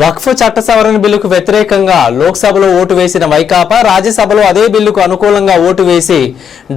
వక్ఫ్ చట్ట సవరణ బిల్లుకు వ్యతిరేకంగా లోక్సభలో ఓటు వేసిన వైకాపా రాజ్యసభలో అదే బిల్లుకు అనుకూలంగా ఓటు వేసి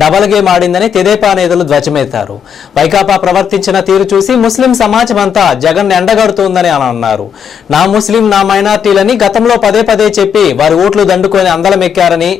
డబల్ గేమ్ ఆడిందని తెదేపా నేతలు ధ్వజమెత్తారు. వైకాపా ప్రవర్తించిన తీరు చూసి ముస్లిం సమాజం అంతా జగన్ ఎండగడుతోందని అని అన్నారు. నా ముస్లిం నా మైనార్టీలని గతంలో పదే పదే చెప్పి వారి ఓట్లు దండుకొని అందలమెక్కారని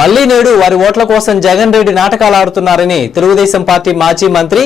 మళ్ళీ నేడు వారి ఓట్ల కోసం జగన్ రెడ్డి నాటకాలు ఆడుతున్నారని తెలుగుదేశం పార్టీ మాజీ మంత్రి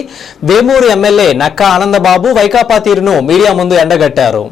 వేమూరు ఎమ్మెల్యే నక్కా ఆనందబాబు వైకాపా తీరును మీడియా ముందు ఎండగట్టారు.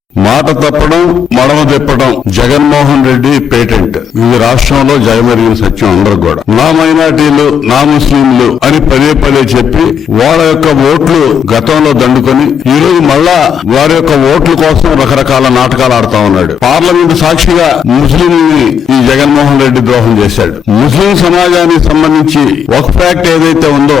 మాట తప్పడం మడమ తిప్పడం జగన్మోహన్ రెడ్డి పేటెంట్. ఇది రాష్ట్రంలో జయమరిగిన సత్యం అందరూ కూడా. నా మైనార్టీలు నా ముస్లింలు అని పదే పదే చెప్పి వాళ్ళ యొక్క ఓట్లు గతంలో దండుకొని ఈ రోజు మళ్ళా వారి యొక్క ఓట్ల కోసం రకరకాల నాటకాలు ఆడుతా ఉన్నాడు. పార్లమెంట్ సాక్షిగా ముస్లింని ఈ జగన్మోహన్ రెడ్డి ద్రోహం చేశాడు. ముస్లిం సమాజానికి సంబంధించి ఒక ఫ్యాక్ట్ ఏదైతే ఉందో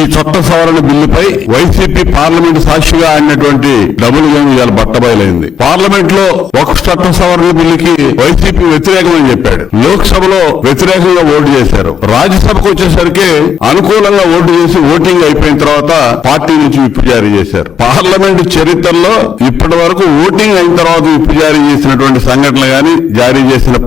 ఈ చట్ట సవరణ బిల్లుపై వైసీపీ పార్లమెంట్ సాక్షిగా ఆడినటువంటి డబుల్ గేమ్ ఇవాళ బట్టబయలైంది. పార్లమెంట్లో ఒక చట్ట సవరణ బిల్లుకి వైసీపీ వ్యతిరేకమని చెప్పాడు. లోక్సభలో వ్యతిరేకంగా ఓటు చేశారు. రాజ్యసభకు వచ్చేసరికి అనుకూలంగా ఓటు చేసి ఓటింగ్ అయిపోయిన తర్వాత పార్టీ నుంచి విప్పు జారీ చేశారు. పార్లమెంట్ చరిత్రలో ఇప్పటి వరకు ఓటింగ్ అయిన తర్వాత విప్పు జారీ చేసినటువంటి సంఘటనలు గాని జారీ చేసిన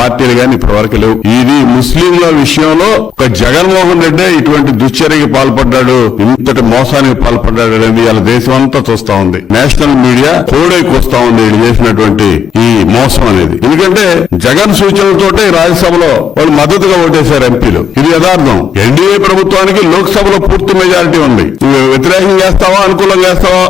పార్టీలు గాని ఇప్పటి వరకు లేవు. ఇది ముస్లింల విషయంలో ఒక జగన్మోహన్ రెడ్డి ఇటువంటి దుశ్చర్యకి పాల్పడ్డాడు ఇంతటి మోసానికి పాల్పడ్డాడు అనేది వాళ్ళ దేశం అంతా చూస్తా ఉంది. నేషనల్ మీడియా కోడైకి వస్తా ఉంది. చేసినటువంటి ఈ మోసం అనేది. ఎందుకంటే జగన్ సూచనలతోటే రాజ్యసభలో వాళ్ళు మద్దతుగా ఓటేశారు ఎంపీలు. ఇది యథార్థం. ఎన్డీఏ ప్రభుత్వానికి లోక్సభలో పూర్తి మెజారిటీ ఉంది. నువ్వు వ్యతిరేకం చేస్తావా అనుకూలం చేస్తావా?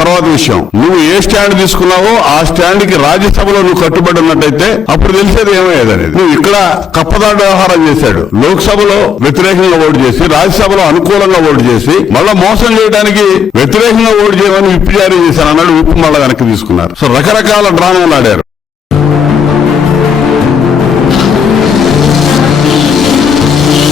తర్వాత విషయం. నువ్వు ఏ స్టాండ్ తీసుకున్నావో ఆ స్టాండ్కి రాజ్యసభలో నువ్వు కట్టుబడి ఉన్నట్టయితే అప్పుడు తెలిసేది ఏమయ్యేది అనేది నువ్వు ఇక్కడ కప్పదాడు వ్యవహారం చేశాడు. లోక్సభలో వ్యతిరేకంగా ఓటు చేసి రాజ్యసభలో అనుకూలంగా ఓటు చేసి మళ్ళా మోసం చేయడానికి వ్యతిరేకంగా ఓటు చేయమని విప్పు జారీ చేశాను అన్నాడు విప్పు మళ్ళా వెనక్కి తీసుకున్నారు. సో రకరకాల డ్రామాలు ఆడారు.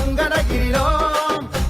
మంగళగిరిలో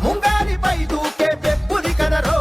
ముంగారిపై దూకే పెప్పులి కదరో.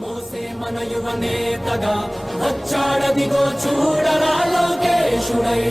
మోసే మన యువ నేతగా వచ్చాడదిగో చూడరా లోకేశుడై.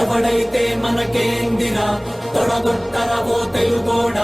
ఎవడైతే మనకేందిరా తొడగొట్టర ఓ తెలుగోడ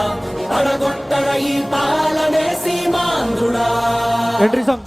పడగొట్టర ఈ పాలనే సీమాంధ్రుడా. ఎంట్రీ సాంగ్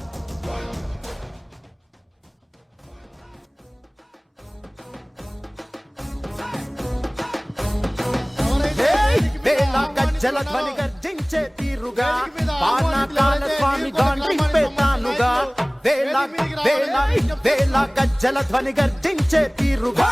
వేల గజ్జల ధ్వని గర్జించే తీరుగా పానకాల స్వామి గాండ్రింపే తానుగా. వేల వేల వేల గజ్జల ధ్వని గర్జించే తీరుగా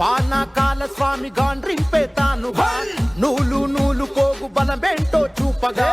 పానకాల స్వామి గాండ్రింపే తానుగా. నూలు నూలు కోగు బలమేంటో చూపగా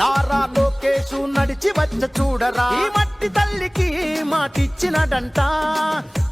నారా లోకేశు నడిచి వచ్చ చూడరా. ఈ మట్టి తల్లికి మాటిచ్చినడంట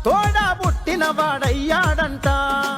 తోడా పుట్టిన వాడయ్యాడంట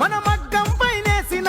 మన మగ్గం పైనేసిన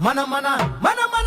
మన మన మన మన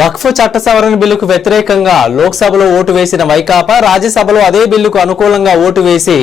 వక్ఫ్ చట్ట సవరణ బిల్లుకు వ్యతిరేకంగా లోక్సభలో ఓటు వేసిన వైకాపా రాజ్యసభలో అదే బిల్లుకు అనుకూలంగా ఓటు వేసి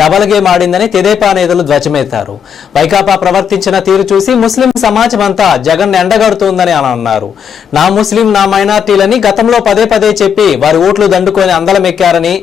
డబల్ గేమ్ ఆడిందని తెదేపా నేతలు ధ్వజమెత్తారు. వైకాపా ప్రవర్తించిన తీరు చూసి ముస్లిం సమాజం అంతా జగన్ ఎండగడుతోందని అని అన్నారు. నా ముస్లిం నా మైనార్టీలని గతంలో పదే పదే చెప్పి వారి ఓట్లు దండుకొని అందలమెక్కారని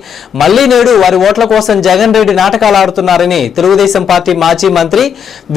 మళ్ళీ నేడు వారి ఓట్ల కోసం జగన్ రెడ్డి నాటకాలు ఆడుతున్నారని తెలుగుదేశం పార్టీ మాజీ మంత్రి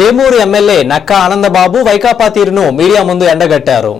వేమూరు ఎమ్మెల్యే నక్కా ఆనందబాబు వైకాపా తీరును మీడియా ముందు ఎండగట్టారు.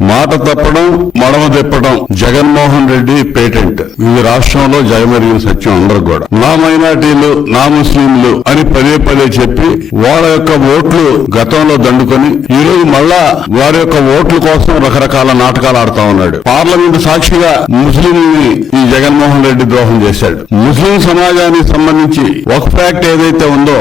మాట తప్పడం మడమ తిప్పడం జగన్మోహన్ రెడ్డి పేటెంట్. ఇది రాష్ట్రంలో జయమరిగిన సత్యం అందరూ కూడా. నా మైనార్టీలు నా ముస్లింలు అని పదే పదే చెప్పి వాళ్ళ యొక్క ఓట్లు గతంలో దండుకొని ఈ రోజు మళ్ళా వారి యొక్క ఓట్ల కోసం రకరకాల నాటకాలు ఆడుతా ఉన్నాడు. పార్లమెంట్ సాక్షిగా ముస్లింని ఈ జగన్మోహన్ రెడ్డి ద్రోహం చేశాడు. ముస్లిం సమాజానికి సంబంధించి ఒక ఫ్యాక్ట్ ఏదైతే ఉందో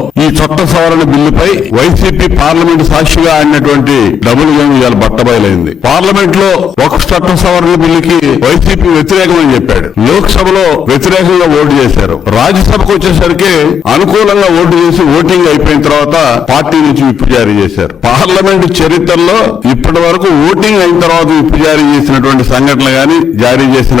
ఈ చట్ట సవరణ బిల్లుపై వైసీపీ పార్లమెంట్ సాక్షిగా ఆడినటువంటి డబుల్ గేమ్ ఇవాళ బట్టబయలైంది. పార్లమెంట్లో ఒక చట్టం సవరణ బిల్లుకి వైసీపీ వ్యతిరేకమని చెప్పాడు. లోక్సభలో వ్యతిరేకంగా ఓటు చేశారు. రాజ్యసభకు వచ్చేసరికి అనుకూలంగా ఓటు చేసి ఓటింగ్ అయిపోయిన తర్వాత పార్టీ నుంచి విప్పు జారీ చేశారు. పార్లమెంట్ చరిత్రలో ఇప్పటి వరకు ఓటింగ్ అయిన తర్వాత విప్పు జారీ చేసినటువంటి సంఘటనలు గాని జారీ చేసిన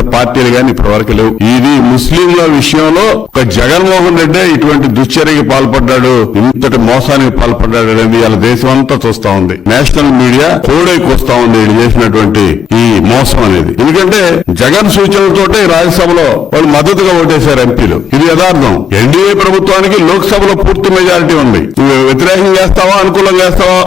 పార్టీలు గాని ఇప్పటి వరకు లేవు. ఇది ముస్లింల విషయంలో ఒక జగన్మోహన్ రెడ్డి ఇటువంటి దుశ్చర్యకి పాల్పడ్డాడు ఇంతటి మోసానికి పాల్పడ్డాడు అనేది ఇలా దేశం అంతా చూస్తా ఉంది. నేషనల్ మీడియా కోడైకి వస్తా ఉంది. చేసినటువంటి ఈ మోసం అనేది. ఎందుకంటే జగన్ సూచనలతోటే రాజ్యసభలో వాళ్ళు మద్దతుగా ఓటేశారు ఎంపీలు. ఇది యథార్థం. ఎన్డీఏ ప్రభుత్వానికి లోక్సభలో పూర్తి మెజారిటీ ఉంది. నువ్వు వ్యతిరేకం చేస్తావా అనుకూలం చేస్తావా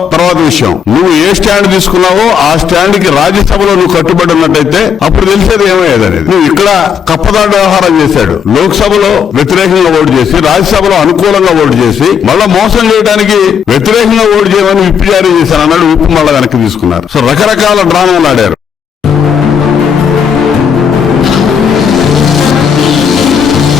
తర్వాత విషయం. నువ్వు ఏ స్టాండ్ తీసుకున్నావో ఆ స్టాండ్కి రాజ్యసభలో నువ్వు కట్టుబడి ఉన్నట్టయితే అప్పుడు తెలిసేది ఏమయ్యేది అనేది. నువ్వు ఇక్కడ కప్పదాడు వ్యవహారం చేశాడు. లోక్సభలో వ్యతిరేకంగా ఓటు చేసి రాజ్యసభలో అనుకూలంగా ఓటు చేసి మళ్ళా మోసం చేయడానికి వ్యతిరేకంగా ఓటు చేయమని విప్పు జారీ చేశాను అన్నాడు విప్పు మళ్ళా వెనక్కి తీసుకున్నారు. సో రకరకాల డ్రామాలు ఆడారు